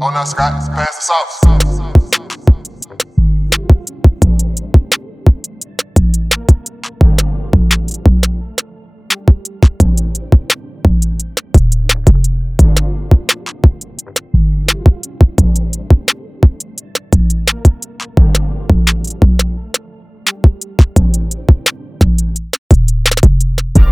On us, Scott, pass the sauce.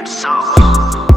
It's over.